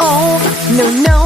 โอ้ no no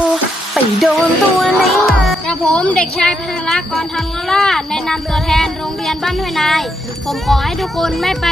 ไปโดนตัวไหนมา กระผมเด็กชายพัทรกรทันวราชในนามตัวแทนโรงเรียนบ้านห้วยนาย ผมขอให้ทุกคนไม่ไป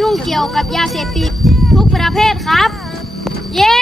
ยุ่งเกี่ยวกับยาเสพติดทุกประเภทครับ เย้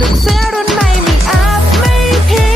ลูกเสือรุ่นใหม่ม่อัพไม่พี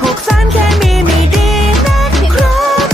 พวกสารเคมีม่ดีนะครับ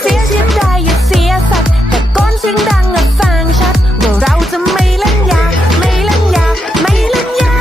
เสียชิมได้อย่าเสียสัตว์แต่ก้นเสียงดังอะฟังชัดว่าเราจะไม่เล่นยา ไม่เล่นยา ไม่เล่นยา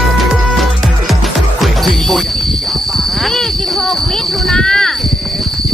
26 มิถุนา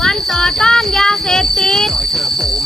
วันต่อต้านยาเสพติด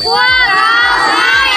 พวกเราไม่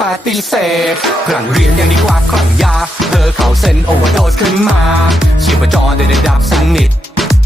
ปฏิเสธครั้งเรียนยังดีกว่าครั้งยา เธอเข้าเส้นโอเวอร์โดสขึ้นมาชีพจรในระดับสนิท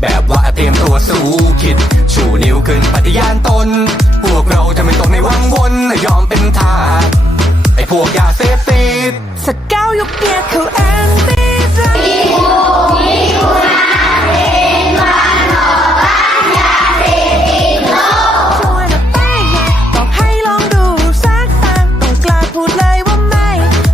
แบบว่าเตรียมตัวสู้คิด ชูนิ้วขึ้นปฏิญาณตน พวกเราจะไม่ตกในวังวนยอมเป็นทาสไอพวกยาเสพติดสกาวยุคเนี้ยเขาแอนตี้